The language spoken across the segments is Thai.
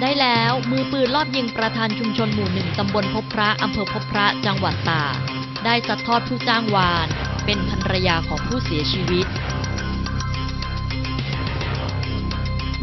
ได้แล้ว มือปืนลอบยิงประธานชุมชนหมู่หนึ่งตำบลพบพระอำเภอพบพระจังหวัดตากได้ซัดทอดผู้จ้างวาน เป็นภรรยาของผู้เสียชีวิต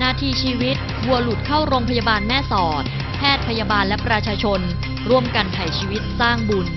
นาทีชีวิตวัวหลุดเข้าโรงพยาบาลแม่สอด แพทย์พยาบาลและประชาชน ร่วมกันไถ่ชีวิตสร้างบุญ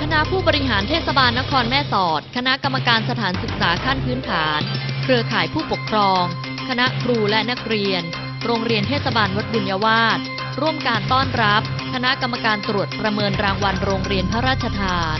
คณะผู้บริหารเทศบาลนครแม่สอด คณะกรรมการสถานศึกษาขั้นพื้นฐาน เครือข่ายผู้ปกครอง คณะครูและนักเรียน โรงเรียนเทศบาลวัดบุญญาวาสร่วมการต้อนรับ คณะกรรมการตรวจประเมินรางวัลโรงเรียนพระราชทาน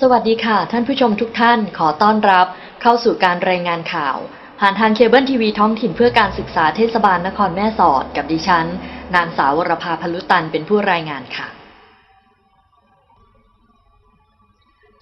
สวัสดีค่ะ ท่านผู้ชมทุกท่านขอต้อนรับเข้าสู่การรายงานข่าว ผ่านทางเคเบิลทีวีท้องถิ่นเพื่อการศึกษาเทศบาลนครแม่สอดกับดิฉัน นางสาววรภาพลุตันเป็นผู้รายงานค่ะ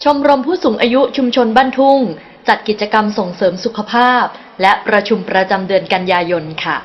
ชมรมผู้สูงอายุชุมชนบ้านทุ่ง จัดกิจกรรมส่งเสริมสุขภาพ และประชุมประจำเดือนกันยายนค่ะ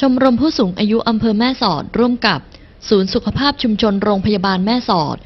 ชมรมผู้สูงอายุอำเภอแม่สอดร่วมกับศูนย์สุขภาพชุมชนโรงพยาบาลแม่สอด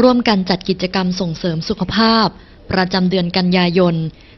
ร่วมกันจัดกิจกรรมส่งเสริมสุขภาพ ประจำเดือนกันยายน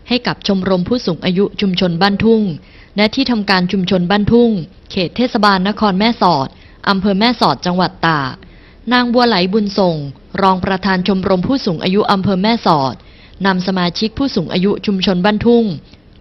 ให้กับชมรมผู้สูงอายุชุมชนบ้านทุ่งและที่ทำการชุมชนบ้านทุ่ง เขตเทศบาลนครแม่สอดอำเภอแม่สอดจังหวัดตาก นางบัวไหลบุญส่ง รองประธานชมรมผู้สูงอายุอำเภอแม่สอดนำสมาชิกผู้สูงอายุชุมชนบ้านทุ่ง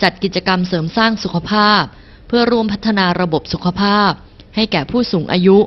จัดกิจกรรมเสริมสร้างสุขภาพ เพื่อร่วมพัฒนาระบบสุขภาพ ให้แก่ผู้สูงอายุ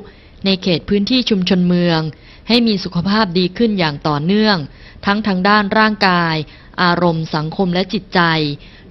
ในเขตพื้นที่ชุมชนเมือง ให้มีสุขภาพดีขึ้นอย่างต่อเนื่อง ทั้งทางด้านร่างกาย อารมณ์สังคมและจิตใจ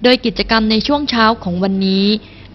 โดยกิจกรรมในช่วงเช้าของวันนี้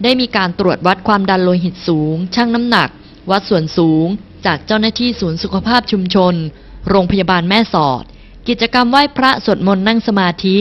ได้มีการตรวจวัดความดันโลหิตสูง ชั่งน้ำหนัก วัดส่วนสูง จากเจ้าหน้าที่ศูนย์สุขภาพชุมชน โรงพยาบาลแม่สอด กิจกรรมไหว้พระสวดมนต์นั่งสมาธิ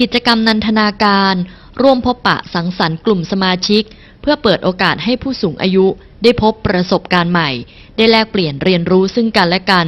กิจกรรมนันทนาการ ร่วมพบปะสังสรรค์กลุ่มสมาชิก เพื่อเปิดโอกาสให้ผู้สูงอายุได้พบประสบการณ์ใหม่ ได้แลกเปลี่ยนเรียนรู้ซึ่งกันและกัน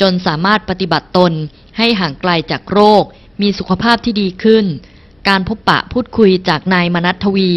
จนสามารถปฏิบัติตน ให้ห่างไกลจากโรค มีสุขภาพที่ดีขึ้น การพบปะพูดคุยจากนายมนัททวี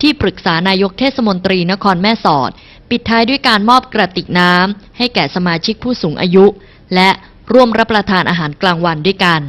ที่ปรึกษานายกเทศมนตรีนครแม่สอด ปิดท้ายด้วยการมอบกระติกน้ำให้แก่สมาชิกผู้สูงอายุ และร่วมรับประทานอาหารกลางวันด้วยกัน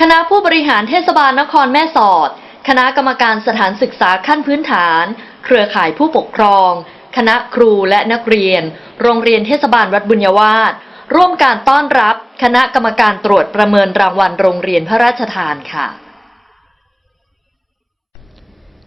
คณะผู้บริหารเทศบาลนครแม่สอด คณะกรรมการสถานศึกษาขั้นพื้นฐาน เครือข่ายผู้ปกครอง คณะครูและนักเรียน โรงเรียนเทศบาลวัดบุญวาสร่วมการต้อนรับคณะกรรมการตรวจประเมินรางวัลโรงเรียนพระราชทานค่ะ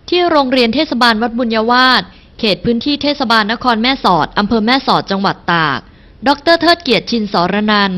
ที่โรงเรียนเทศบาลวัดบุญวาสเขตพื้นที่เทศบาลนครแม่สอดอำเภอแม่สอดจังหวัดตาก ดรเทิดเกียรติชินสรนัน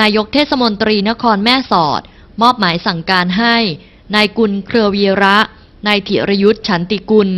นายกเทศมนตรีนครแม่สอด มอบหมายสั่งการให้นายกุลเครือวีระ นายธิรยุทธ์ฉันติกุล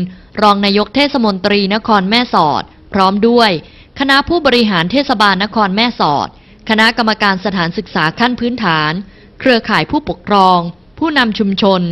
รองนายกเทศมนตรีนครแม่สอด พร้อมด้วย คณะผู้บริหารเทศบาลนครแม่สอด คณะกรรมการสถานศึกษาขั้นพื้นฐาน เครือข่ายผู้ปกครอง ผู้นำชุมชน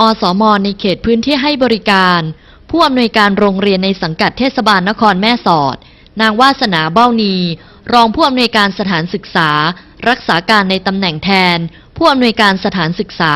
อสมในเขตพื้นที่ให้บริการ ผู้อำนวยการโรงเรียนในสังกัดเทศบาลนครแม่สอด นางวาสนาเบ้านี รองผู้อำนวยการสถานศึกษา รักษาการในตำแหน่งแทน ผู้อำนวยการสถานศึกษา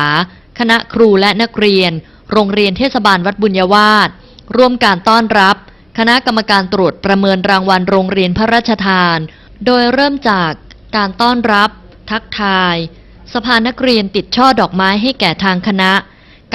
คณะครูและนักเรียน รงเรียนเทศบาลวัดบุญญาวาสร่วมการต้อนรับ คณะกรรมการตรวจประเมินรางวัลโรงเรียนพระราชทาน โดยเริ่มจากการต้อนรับ ทักทาย สภานักเรียนติดช่อดอกไม้ให้แก่ทางคณะ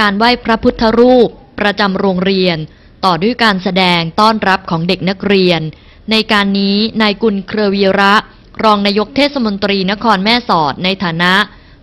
การไหว้พระพุทธรูป ประจำโรงเรียน ต่อด้วยการแสดงต้อนรับของเด็กนักเรียน ในการนี้นายกุลเครือวีระ รองนายกเทศมนตรีนครแม่สอดในฐานะ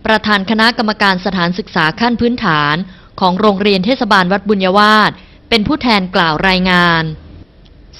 ประธานคณะกรรมการสถานศึกษาขั้นพื้นฐาน ของโรงเรียนเทศบาลวัดบุญญาวาสเป็นผู้แทนกล่าวรายงาน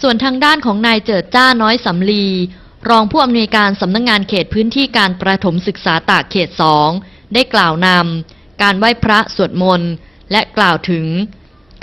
ส่วนทางด้านของนายเจิดจ้าน้อยสำลี รองผู้อำนวยการสำนักงงานเขตพื้นที่การประถมศึกษาตากเขตสองได้กล่าวนำการไหว้พระสวดมนต์และกล่าวถึง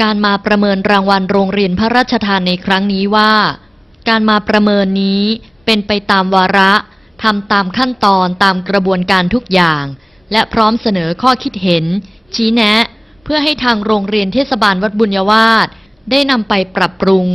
การมาประเมินรางวัลโรงเรียนพระราชทานในครั้งนี้ว่า การมาประเมินนี้เป็นไปตามวาระทำตามขั้นตอนตามกระบวนการทุกอย่าง และพร้อมเสนอข้อคิดเห็น ชี้แนะ เพื่อให้ทางโรงเรียนเทศบาลวัดบุญยาวาสได้นำไปปรับปรุง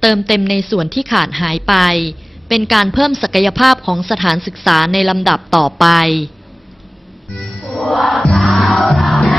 เติมเต็มในส่วนที่ขาดหายไป เป็นการเพิ่มศักยภาพของสถานศึกษาในลำดับต่อไปหัเท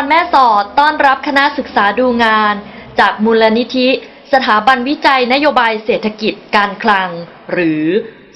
รแม่สอดต้อนรับคณะศึกษาดูงาน จากมูลนิธิ สถาบันวิจัยนโยบายเศรษฐกิจการคลัง หรือ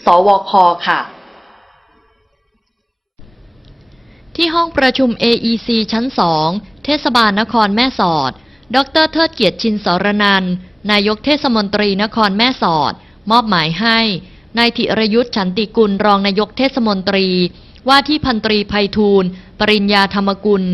สวคค่ะ ที่ห้องประชุม AEC ชั้น 2 เทศบาลนครแม่สอด ดรเทิดเกียรติชินสรนัน นายกเทศมนตรีนครแม่สอด มอบหมายให้นายธิรยุทธ์ฉันติกุลรองนายกเทศมนตรี ว่าที่พันตรีไพฑูรย์ปริญญาธรรมกุล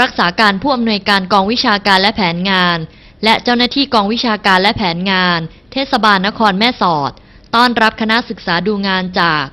รักษาการผู้อำนวยการกองวิชาการและแผนงาน และเจ้าหน้าที่กองวิชาการและแผนงาน เทศบาลนครแม่สอด ต้อนรับคณะศึกษาดูงานจาก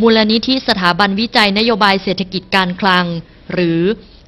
มูลนิธิสถาบันวิจัยนโยบายเศรษฐกิจการคลัง หรือ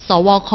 สวค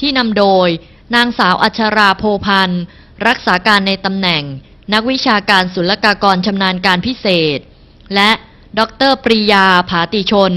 ที่นำโดย นางสาวอัชราโพพันธ์รักษาการในตำแหน่ง นักวิชาการศุลกากรชำนาญการพิเศษ และ ดร ปรียาผาติชน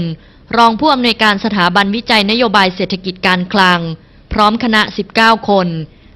รองผู้อำนวยการสถาบันวิจัยนโยบายเศรษฐกิจการคลัง พร้อมคณะ 19 คน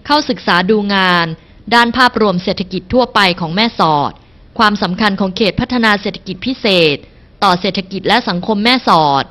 เข้าศึกษาดูงาน ด้านภาพรวมเศรษฐกิจทั่วไปของแม่สอด ความสำคัญของเขตพัฒนาเศรษฐกิจพิเศษ ต่อเศรษฐกิจและสังคมแม่สอด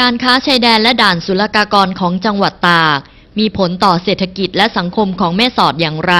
การค้าชายแดนและด่านศุลกากรของจังหวัดตาก มีผลต่อเศรษฐกิจและสังคมของแม่สอดอย่างไร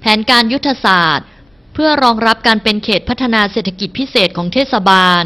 แผนการยุทธศาสตร์ เพื่อรองรับการเป็นเขตพัฒนาเศรษฐกิจพิเศษของเทศบาล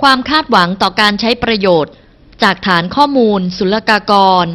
ความคาดหวังต่อการใช้ประโยชน์ จากฐานข้อมูล ศุลกากร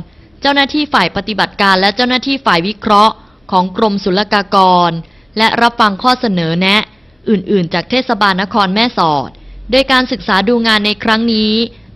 เจ้าหน้าที่ฝ่ายปฏิบัติการและเจ้าหน้าที่ฝ่ายวิเคราะห์ ของกรมศุลกากร และรับฟังข้อเสนอแนะ อื่น ๆ จากเทศบาลนครแม่สอด โดยการศึกษาดูงานในครั้งนี้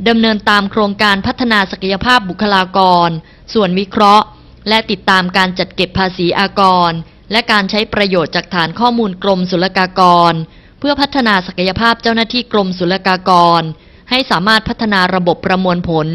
ดำเนินตามโครงการพัฒนาศักยภาพบุคลากร ส่วนวิเคราะห์ และติดตามการจัดเก็บภาษีอากร และการใช้ประโยชน์จากฐานข้อมูลกรมศุลกากร เพื่อพัฒนาศักยภาพเจ้าหน้าที่กรมศุลกากร ให้สามารถพัฒนาระบบประมวลผล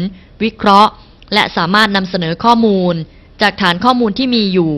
วิเคราะห์ และสามารถนำเสนอข้อมูล จากฐานข้อมูลที่มีอยู่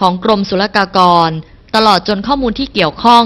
ของกรมศุลกากร ตลอดจนข้อมูลที่เกี่ยวข้อง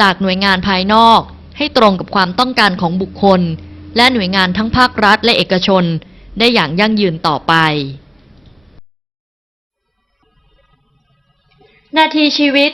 จากหน่วยงานภายนอก ให้ตรงกับความต้องการของบุคคล และหน่วยงานทั้งภาครัฐและเอกชน ได้อย่างยั่งยืนต่อไปนาทีชีวิต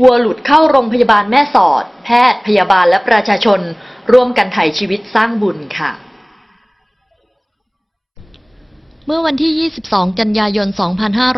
วัวหลุดเข้าโรงพยาบาลแม่สอด แพทย์พยาบาลและประชาชน ร่วมกันไถ่ชีวิตสร้างบุญค่ะ เมื่อวันที่ 22 กันยายน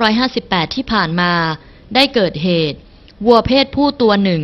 2558 ที่ผ่านมา ได้เกิดเหตุ วัวเพศผู้ตัวหนึ่ง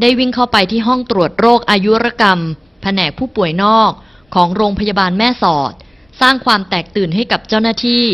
ได้วิ่งเข้าไปที่ห้องตรวจโรคอายุรกรรม แผนกผู้ป่วยนอกของโรงพยาบาลแม่สอด สร้างความแตกตื่นให้กับเจ้าหน้าที่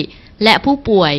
และผู้ป่วย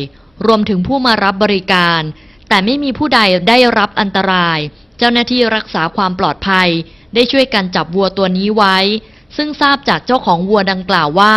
รวมถึงผู้มารับบริการ แต่ไม่มีผู้ใดได้รับอันตราย เจ้าหน้าที่รักษาความปลอดภัย ได้ช่วยกันจับวัวตัวนี้ไว้ ซึ่งทราบจากเจ้าของวัวดังกล่าวว่า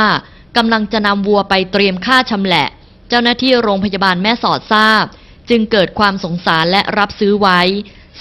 กำลังจะนำวัวไปเตรียมค่าชำแหละ เจ้าหน้าที่โรงพยาบาลแม่สอดทราบ จึงเกิดความสงสารและรับซื้อไว้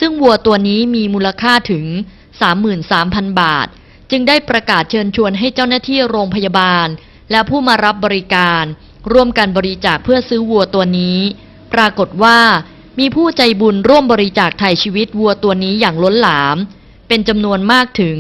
ซึ่งวัวตัวนี้มีมูลค่าถึง 33,000 บาท จึงได้ประกาศเชิญชวนให้เจ้าหน้าที่โรงพยาบาล และผู้มารับบริการ ร่วมกันบริจาคเพื่อซื้อวัวตัวนี้ ปรากฏว่า มีผู้ใจบุญร่วมบริจาคไถ่ชีวิตวัวตัวนี้อย่างล้นหลาม เป็นจำนวนมากถึง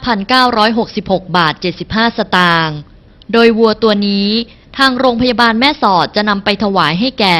135,966 บาท 75 สตางค์ โดยวัวตัวนี้ทางโรงพยาบาลแม่สอดจะนำไปถวายให้แก่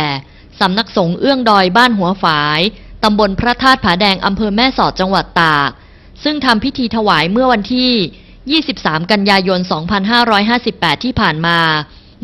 สำนักสงฆ์เอื้องดอยบ้านหัวฝายตำบลพระธาตุผาแดงอำเภอแม่สอดจังหวัดตาก ซึ่งทำพิธีถวายเมื่อวันที่ 23 กันยายน 2558 ที่ผ่านมา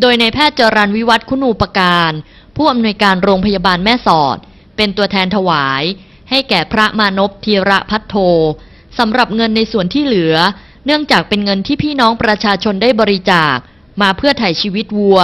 โดยในแพทย์จรันวิวัฒน์คุณูปการ ผู้อำนวยการโรงพยาบาลแม่สอด เป็นตัวแทนถวาย ให้แก่พระมานพธีระพัทโทสำหรับเงินในส่วนที่เหลือ เนื่องจากเป็นเงินที่พี่น้องประชาชนได้บริจาค มาเพื่อไถ่ชีวิตวัว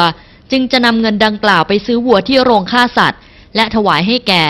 จึงจะนำเงินดังกล่าวไปซื้อวัวที่โรงฆ่าสัตว์ และถวายให้แก่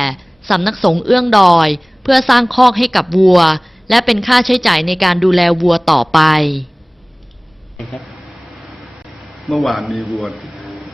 สำนักสงฆ์เอื้องดอย เพื่อสร้างคอกให้กับวัว และเป็นค่าใช้จ่ายในการดูแลวัวต่อไปเมื่อวานมีวัว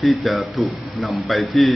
ที่จะถูกนำไปที่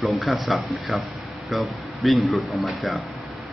โรงฆ่าสัตว์นะครับ ก็วิ่งหลุดออกมาจาก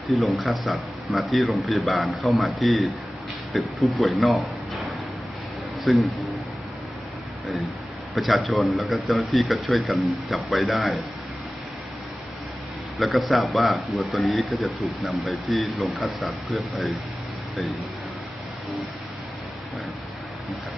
ที่โรงฆ่าสัตว์มาที่โรงพยาบาลเข้ามาที่ตึกผู้ป่วยนอก ซึ่งเอ่อประชาชนแล้วก็เจ้าหน้าที่ก็ช่วยกันจับไว้ได้ แล้วก็ทราบว่าวัวตัวนี้ก็จะถูกนำไปที่โรงฆ่าสัตว์เพื่อไปไปนะครับ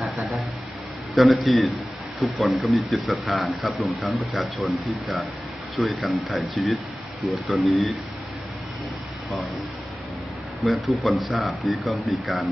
อาจารย์ได้เจ้าหน้าที่ ทุกคนก็มีจิตศรัทธานครับรวมทั้งประชาชนที่จะช่วยกันถ่ายชีวิตวัวตัวนี้พอเมื่อทุกคนทราบนี้ก็มีการ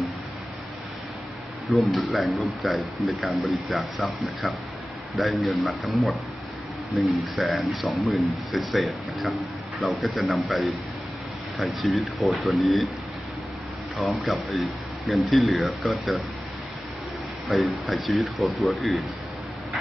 ร่วมแรงร่วมใจในการบริจาคทรัพย์นะครับ ได้เงินมาทั้งหมดหนึ่งแสนสองหมื่นเศษนะครับ เราก็จะนำไปถ่ายชีวิตโคตัวนี้ พร้อมกับไอเงินที่เหลือก็จะไปถ่ายชีวิตโคตัวอื่น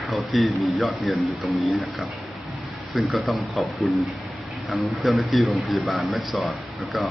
เท่าที่มียอดเงินอยู่ตรงนี้นะครับ ซึ่งก็ต้องขอบคุณทั้งเจ้าหน้าที่โรงพยาบาลแม่สอด แล้วก็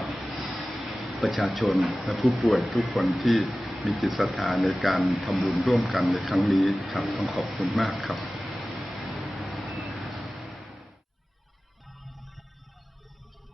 ประชาชนและผู้ป่วยทุกคนที่มีจิตศรัทธาในการทำบุญร่วมกันในครั้งนี้ครับต้องขอบคุณมากครับ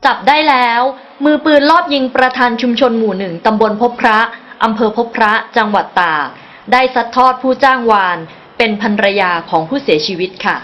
จับได้แล้ว มือปืนลอบยิงประธานชุมชนหมู่หนึ่งตำบลพบพระ อำเภอพบพระ จังหวัดตาก ได้ซัดทอดผู้จ้างวาน เป็นภรรยาของผู้เสียชีวิตค่ะ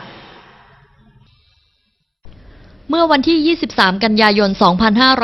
เมื่อวันที่ 23 กันยายน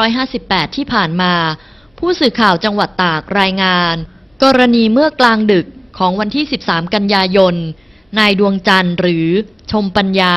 2558 ที่ผ่านมา ผู้สื่อข่าวจังหวัดตากรายงาน กรณีเมื่อกลางดึกของวันที่ 13 กันยายน นายดวงจันทร์หรือชมปัญญา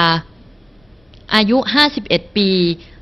อายุ 51 ปี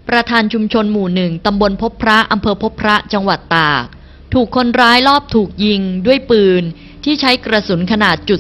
ประธานชุมชนหมู่หนึ่งตำบลพบพระอำเภอพบพระจังหวัดตาก ถูกคนร้ายลอบถูกยิงด้วยปืน ที่ใช้กระสุนขนาดจุด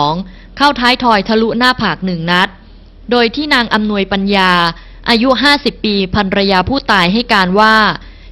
22 เข้าท้ายทอยทะลุหน้าผากหนึ่งนัด โดยที่นางอำนวยปัญญา อายุ 50 ปีภรรยาผู้ตายให้การว่า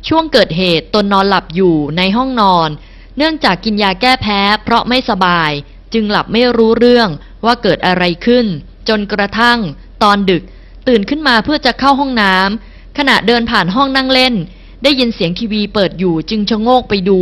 ช่วงเกิดเหตุตนนอนหลับอยู่ในห้องนอน เนื่องจากกินยาแก้แพ้เพราะไม่สบาย จึงหลับไม่รู้เรื่องว่าเกิดอะไรขึ้น จนกระทั่ง ตอนดึก ตื่นขึ้นมาเพื่อจะเข้าห้องน้ำขณะเดินผ่านห้องนั่งเล่น ได้ยินเสียงทีวีเปิดอยู่จึงชะโงกไปดู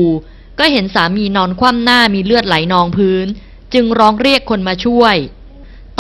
ก็เห็นสามีนอนคว่ำหน้ามีเลือดไหลนองพื้น จึงร้องเรียกคนมาช่วย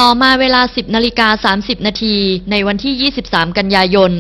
ต่อมาเวลา 10นาฬิกา30 นาทีในวันที่ 23 กันยายน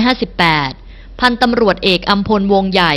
2558 พันตำรวจเอกอัมพลวงใหญ่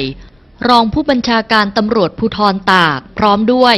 รองผู้บัญชาการตำรวจภูธรตาก พร้อมด้วย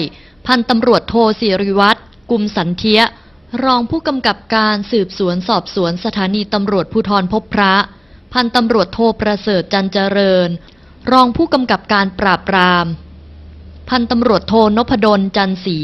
พันตำรวจโทสิริวัตรกุมสันเทียรองผู้กำกับการสืบสวนสอบสวนสถานีตำรวจภูธรพบพระ พันตำรวจโทประเสริฐจันเจริญ รองผู้กำกับการปราบปราม พันตำรวจโทนพดลจันสี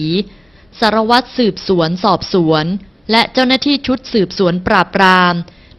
สารวัตรสืบสวนสอบสวน และเจ้าหน้าที่ชุดสืบสวนปราบปราม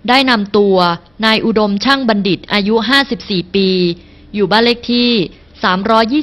ได้นำตัวนายอุดมช่างบัณฑิตอายุ 54 ปี อยู่บ้านเลขที่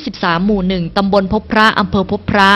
323 หมู่หนึ่งตำบลพบพระอำเภอพบพระ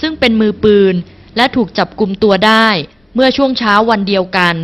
ซึ่งเป็นมือปืน และถูกจับกลุ่มตัวได้ เมื่อช่วงเช้าวันเดียวกัน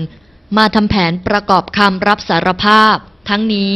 มาทำแผนประกอบคำรับสารภาพ ทั้งนี้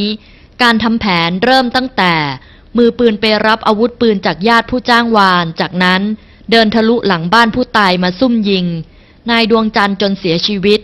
การทำแผนเริ่มตั้งแต่ มือปืนไปรับอาวุธปืนจากญาติผู้จ้างวาน จากนั้นเดินทะลุหลังบ้านผู้ตายมาซุ่มยิง นายดวงจันทร์จนเสียชีวิต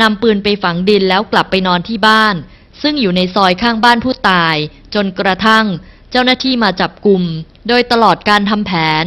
นำปืนไปฝังดินแล้วกลับไปนอนที่บ้าน ซึ่งอยู่ในซอยข้างบ้านผู้ตาย จนกระทั่ง เจ้าหน้าที่มาจับกลุ่ม โดยตลอดการทำแผน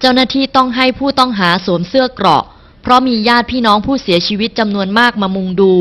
เจ้าหน้าที่ต้องให้ผู้ต้องหาสวมเสื้อเกราะ เพราะมีญาติพี่น้องผู้เสียชีวิตจำนวนมากมามุงดู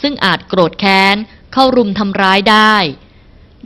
ซึ่งอาจโกรธแค้น เข้ารุมทำร้ายได้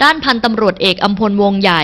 ด้านพันตำรวจเอกอัมพลวงใหญ่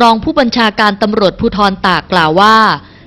รองผู้บัญชาการตำรวจภูธรตากกล่าวว่า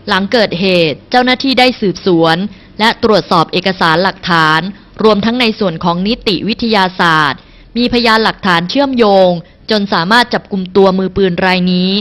หลังเกิดเหตุเจ้าหน้าที่ได้สืบสวน และตรวจสอบเอกสารหลักฐาน รวมทั้งในส่วนของนิติวิทยาศาสตร์ มีพยานหลักฐานเชื่อมโยง จนสามารถจับกลุ่มตัวมือปืนรายนี้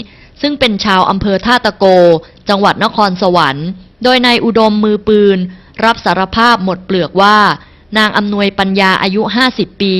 ซึ่งเป็นชาวอำเภอท่าตะโก จังหวัดนครสวรรค์ โดยนายอุดมมือปืน รับสารภาพหมดเปลือกว่า นางอำนวยปัญญาอายุ 50 ปี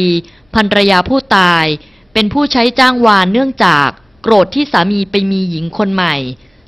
ภรรยาผู้ตาย เป็นผู้ใช้จ้างวานเนื่องจากโกรธที่สามีไปมีหญิงคนใหม่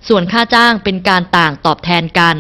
ส่วนค่าจ้างเป็นการต่างตอบแทนกัน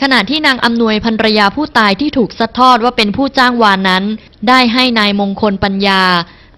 ขณะที่นางอำนวยภรรยาผู้ตายที่ถูกซัดทอดว่าเป็นผู้จ้างวานนั้น ได้ให้นายมงคลปัญญา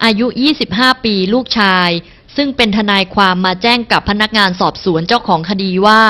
อายุ 25 ปีลูกชาย ซึ่งเป็นทนายความมาแจ้งกับพนักงานสอบสวนเจ้าของคดีว่า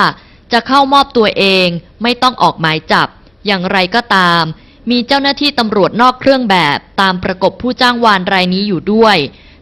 จะเข้ามอบตัวเองไม่ต้องออกหมายจับ อย่างไรก็ตาม มีเจ้าหน้าที่ตำรวจนอกเครื่องแบบตามประกบผู้จ้างวานรายนี้อยู่ด้วย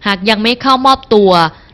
หากยังไม่เข้ามอบตัว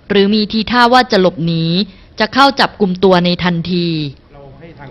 หรือมีทีท่าว่าจะหลบหนีจะเข้าจับกลุ่มตัวในทันที เราให้ทาง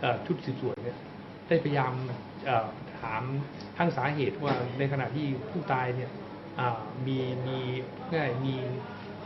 เอ่อชุดสืบสวนเนี่ยได้พยายามเอ่อถามทั้งสาเหตุว่าในขณะที่ผู้ตายเนี่ยอ่ามีมีง่ายมี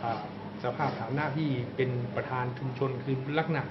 อ่าสภาพฐานะที่เป็นประธานชุมชนคือลักษณะ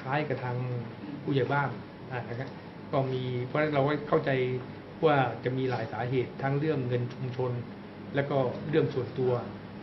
คล้ายกับทางผู้ใหญ่บ้านอ่านะครับก็มีเพราะฉะนั้นเราก็เข้าใจว่าจะมีหลายสาเหตุทั้งเรื่องเงินชุมชน แล้วก็เรื่องส่วนตัว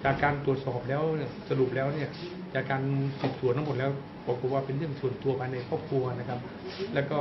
จากการตรวจสอบแล้วเนี่ยสรุปแล้วเนี่ยจากการสืบสวนทั้งหมดแล้วบอกว่าเป็นเรื่องส่วนตัวภายในครอบครัวนะครับ แล้วก็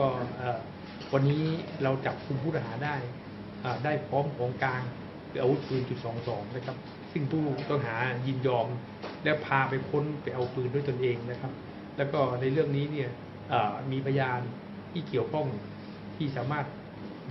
วันนี้เราจับคุมผู้ต้องหาได้ได้พร้อมของกลางคืออาวุธปืนจุดสองสองนะครับ ซึ่งผู้ต้องหายินยอม และพาไปค้นไปเอาปืนด้วยตนเองนะครับ แล้วก็ในเรื่องนี้เนี่ยมีพยานที่เกี่ยวข้องที่สามารถ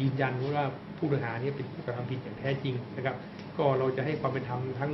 ยืนยันว่า ผู้ต้องหาเนี่ยเป็นผู้กระทำผิดอย่างแท้จริงนะครับ ก็เราจะให้ความเป็นธรรมทั้ง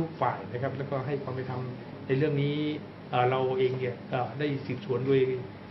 ทุกฝ่ายนะครับ แล้วก็ให้ความเป็นธรรมในเรื่องนี้เราเองเนี่ยได้สืบสวนโดย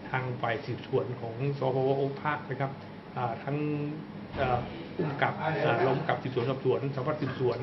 ทางฝ่ายสืบสวนของสพวภาคนะครับทั้งอ่อผู้กำกับเอ่อรองผู้กำกับสืบสวนสอบสวนสารวัตรสืบสวน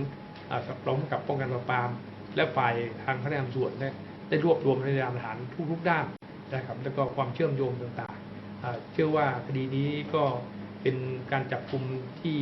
อ่ารองผู้กำกับป้องกันปราบปราม และฝ่ายทางพนักงานสอบสวนได้รวบรวมพยานหลักฐานทุกๆด้านนะครับ แล้วก็ความเชื่อมโยงต่างๆ เชื่อว่าคดีนี้ก็ เป็นการจับกลุ่มที่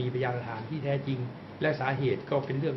มีพยานหลักฐานที่แท้จริง และสาเหตุก็เป็นเรื่อง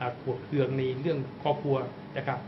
อ่าขวดเคืองในเรื่องครอบครัวนะครับ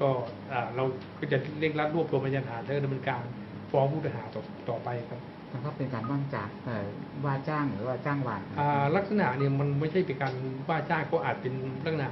ก็อ่าเราก็จะเร่งรัดรวบรวมพยานหลักฐานและดำเนินการฟ้องผู้ต้องหาต่อต่อไปครับแล้วก็เป็นการว่างจากเอ่อว่าจ้างหรือว่าจ้างวานอ่าลักษณะเนี่ยมันไม่ใช่เป็นการว่าจ้างก็อาจเป็นลักษณะ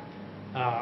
อ่า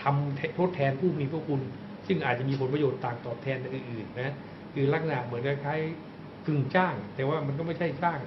ทำทดแทนผู้มีพระคุณ ซึ่งอาจจะมีผลประโยชน์ต่างตอบแทนอื่นๆนะคือลักษณะเหมือนคล้ายๆ กึ่งจ้าง แต่ว่ามันก็ไม่ใช่จ้าง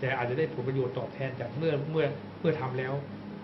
แต่อาจจะได้ผลประโยชน์ตอบแทนจากเมื่อเมื่อเมื่อทำแล้ว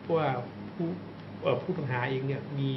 เพราะว่าผู้ผู้ต้องหาเองเนี่ยมี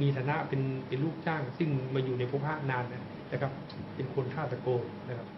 มีฐานะเป็นเป็นลูกจ้าง ซึ่งมาอยู่ในภพภาคนานนะครับ เป็นคนท่าตะโกนะครับ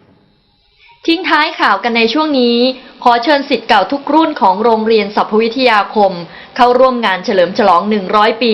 ทิ้งท้ายข่าวกันในช่วงนี้ ขอเชิญสิทธิ์เก่าทุกรุ่นของโรงเรียนสัพวิทยาคม เข้าร่วมงานเฉลิมฉลอง 100 ปี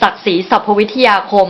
ศักดิ์ศรีสัพพวิทยาคม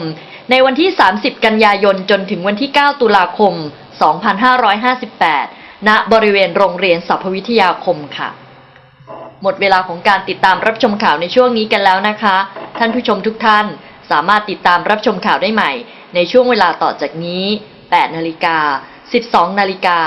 ในวันที่ 30 กันยายนจนถึงวันที่ 9 ตุลาคม 2558 ณ บริเวณโรงเรียนสพพวิทยาคมค่ะ หมดเวลาของการติดตามรับชมข่าวในช่วงนี้กันแล้วนะคะ ท่านผู้ชมทุกท่านสามารถติดตามรับชมข่าวได้ใหม่ ในช่วงเวลาต่อจากนี้ 8 นาฬิกา 12 นาฬิกา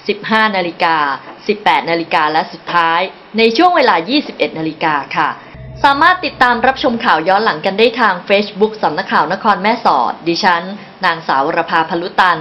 15นาฬิกา 18นาฬิกาและสุดท้าย ในช่วงเวลา 21นาฬิกาค่ะ สามารถติดตามรับชมข่าวย้อนหลังกันได้ทาง Facebook สำนักข่าวนครแม่สอด ดิฉัน นางสาวรภาพลุตัน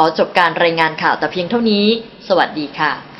ขอจบการรายงานข่าวแต่เพียงเท่านี้ สวัสดีค่ะ